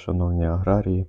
шановні аграрії.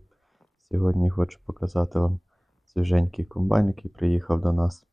Сьогодні хочу показати вам свіженький комбайн, який приїхав до нас.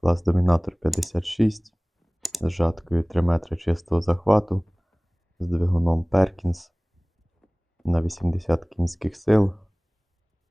Клас Домінатор 56 з жаткою 3 метри чистого захвату, з двигуном Perkins на 80 кінських сил.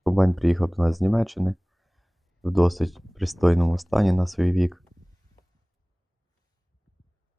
Комбайн приїхав до нас з Німеччини в досить пристойному стані на свій вік.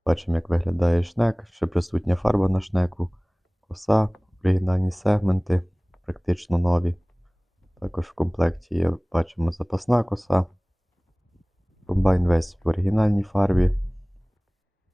Бачимо, як виглядає шнек, ще присутня фарба на шнеку, коса, оригінальні сегменти, практично нові. Також в комплекті є, бачимо, запасна коса. Комбайн весь в оригінальній фарбі,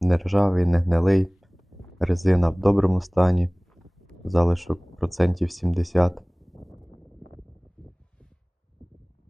не ржавий, не гнилий, резина в доброму стані, залишок процентів 70.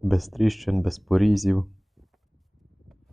Без тріщин, без порізів.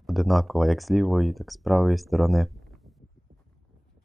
Одинакова як з лівої, так і з правої сторони.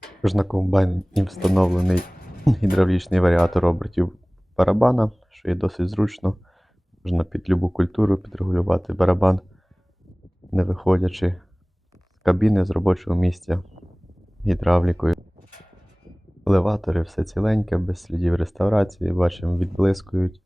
Також на комбайні встановлений гідравлічний варіатор обертів барабана, що є досить зручно. Можна під любу культуру підрегулювати барабан, не виходячи з кабіни з робочого місця гідравлікою. Елеватори все ціленьке, без слідів реставрації. Бачимо, відблискують.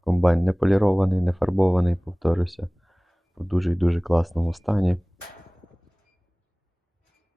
Комбайн не полірований, не фарбований, повторюся, в дуже і дуже класному стані.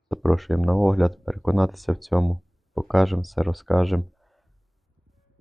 Запрошуємо на огляд, переконатися в цьому, покажемо все, розкажемо.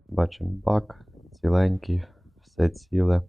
Бачимо бак, ціленький, все ціле.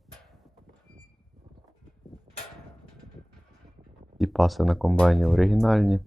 І паси на комбайні оригінальні.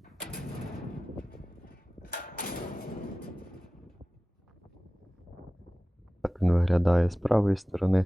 Так він виглядає з правої сторони.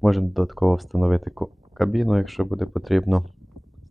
Можемо додатково встановити кабіну, якщо буде потрібно.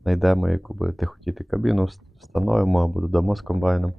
Знайдемо, яку будете хотіти кабіну, встановимо або додамо з комбайном.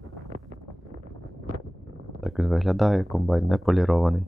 Так він виглядає, комбайн не полірований.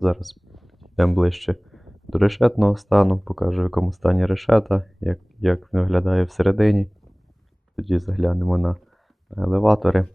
Зараз йдемо ближче до решетного стану, покажу в якому стані решета, як, як він виглядає всередині. Тоді заглянемо на елеватори.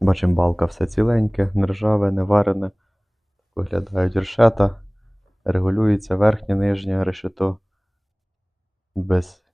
Бачимо, балка все ціленьке, не ржаве, не варене. Виглядають решета. Регулюється верхнє, нижнє решето без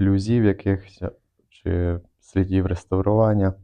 люзів якихось чи слідів реставрування.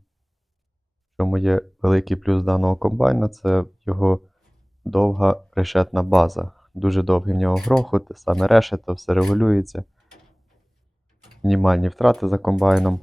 Чому є великий плюс даного комбайна, це його довга решетна база. Дуже довгий в нього грохот, саме решето, все регулюється. Мінімальні втрати за комбайном.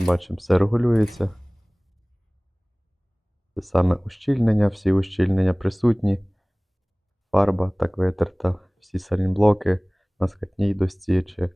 Бачимо, все регулюється. Те саме ущільнення, всі ущільнення присутні. Фарба так витерта, всі салінблоки на скатній досці чи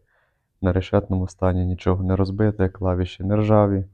на решетному стані нічого не розбите, клавіші не ржаві.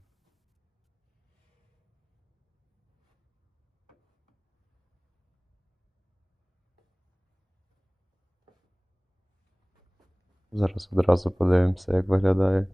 Зараз одразу подивимося, як виглядають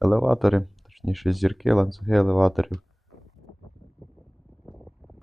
елеватори, точніше зірки, ланцюги елеваторів.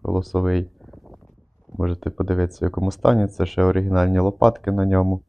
Голосовий. Можете подивитися, в якому стані. Це ще оригінальні лопатки на ньому.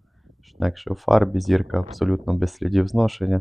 Шнек ще в фарбі, зірка абсолютно без слідів зношення,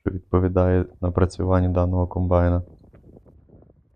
що відповідає напрацюванню даного комбайна.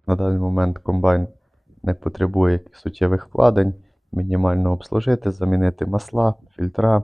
На даний момент комбайн не потребує суттєвих вкладень, мінімально обслужити, замінити масла, фільтра.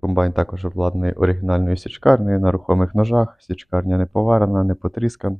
Комбайн також обладнаний оригінальною січкарнею на рухомих ножах. Січкарня не поварена, не потріскана.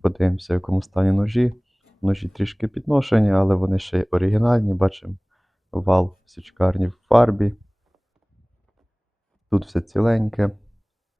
Подивимося, в якому стані ножі. Ножі трішки підношені, але вони ще й оригінальні. Бачимо вал січкарні в фарбі. Тут все ціленьке.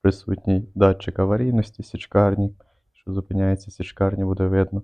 Присутній датчик аварійності січкарні. Що зупиняється січкарні, буде видно.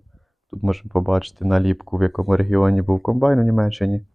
Тут можемо побачити наліпку, в якому регіоні був комбайн у Німеччині.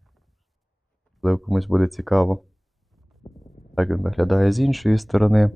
Можливо, комусь буде цікаво. Так він виглядає з іншої сторони.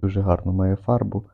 Дуже гарно має фарбу.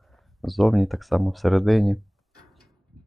Ззовні так само всередині.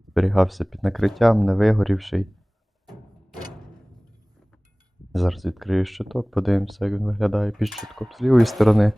Зберігався під накриттям, не вигорівший. Зараз відкрию щиток, подивимося, як він виглядає під щитком з лівої сторони.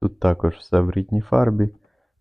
Тут також все в рідній фарбі,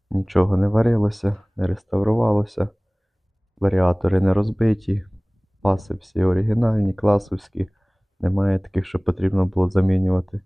нічого не варилося, не реставрувалося. Варіатори не розбиті, паси всі оригінальні, класовські. Немає таких, що потрібно було замінювати.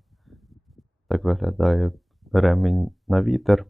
Так виглядає ремінь на вітер.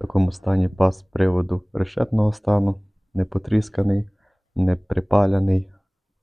В такому стані пас приводу решетного стану. не потрісканий, не припаляний,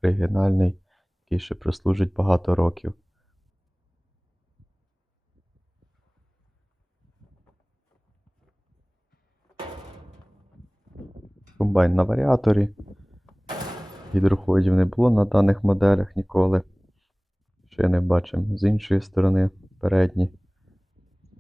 оригінальний, який ще прослужить багато років. Комбайн на варіаторі. Гідроходів не було на даних моделях ніколи. Не бачимо з іншої сторони передні.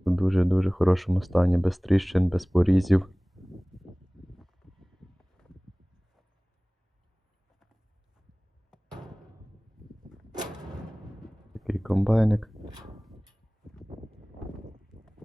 У дуже-дуже хорошому стані, без тріщин, без порізів. Такий комбайник.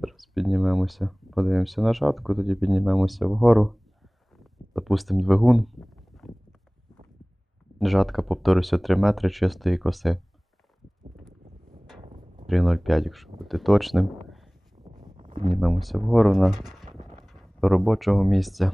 Зараз піднімемося, подивимося на жатку, тоді піднімемося вгору. Запустимо двигун. Жатка, повторюся, 3 метри чистої коси. 3,05, якщо бути точним. Піднімемося вгору на до робочого місця.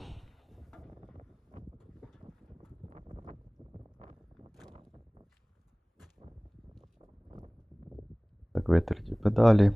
Так, витерті педалі.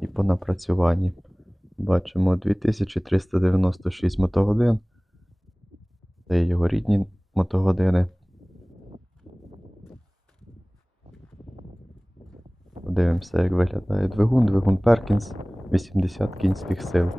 І по напрацюванні. Бачимо 2396 мотогодин. Це його рідні мотогодини. Подивимося, як виглядає двигун. Двигун Перкінс 80 кінських сил.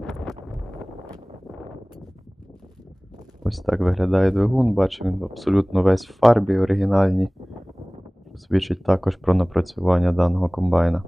Ось так виглядає двигун. Бачимо, він абсолютно весь в фарбі оригінальній. Свідчить також про напрацювання даного комбайна.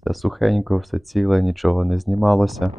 Все сухенько, все ціле, нічого не знімалося,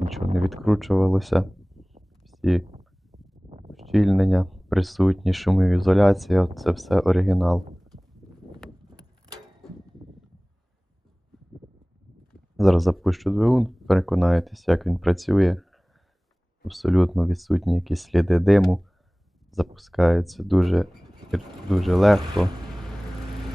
нічого не відкручувалося. Всі щільнення присутні, шумоізоляція, це все оригінал. Зараз запущу двигун, переконаєтесь, як він працює. Абсолютно відсутні якісь сліди диму. Запускається дуже, дуже легко,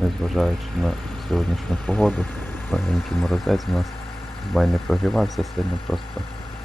незважаючи на сьогоднішню погоду. Легенький морозець у нас. Бай не прогрівався сильно, просто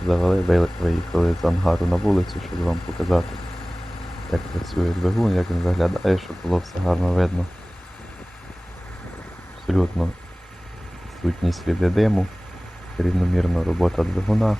завели, виїхали з ангару на вулицю, щоб вам показати, як працює двигун, як він виглядає, щоб було все гарно видно. Абсолютно відсутні сліди диму, рівномірна робота двигуна.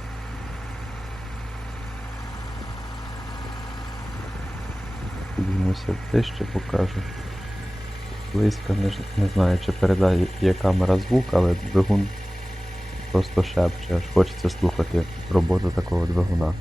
Підіймуся ближче, покажу. Близько, не, знаю, чи передає камера звук, але двигун просто шепче, аж хочеться слухати роботу такого двигуна.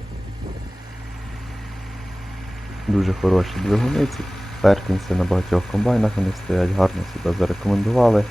Дуже хороші двигуни, ці перкінси на багатьох комбайнах вони стоять, гарно себе зарекомендували.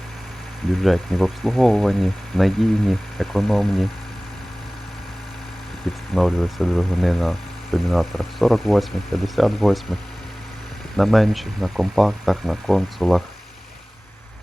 Бюджетні в обслуговуванні, надійні, економні. Які встановлювалися двигуни на домінаторах 48, 58, на менших, на компактах, на консулах.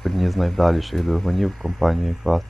Одні з найвдаліших двигунів компанії клас.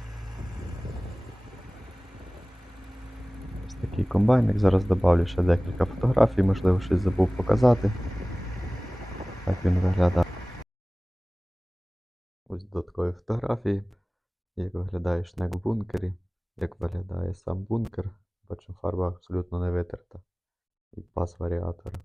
Ось такий комбайник. Зараз добавлю ще декілька фотографій, можливо, щось забув показати. Так він виглядає. Ось додаткові фотографії. Як виглядає шнек в бункері, як виглядає сам бункер. Бачимо, фарба абсолютно не витерта. І пас варіатора.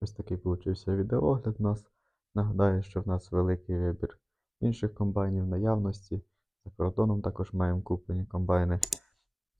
Ось такий получився відеоогляд у нас. Нагадаю, що в нас великий вибір інших комбайнів наявності. За кордоном також маємо куплені комбайни.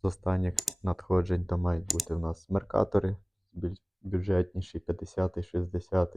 З останніх надходжень то мають бути в нас меркатори, більш бюджетніші 50 60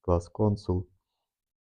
клас консул.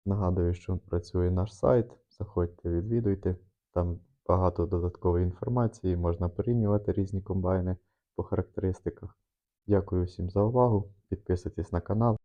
Нагадую, що працює наш сайт. Заходьте, відвідуйте. Там багато додаткової інформації, можна порівнювати різні комбайни по характеристиках. Дякую всім за увагу. Підписуйтесь на канал.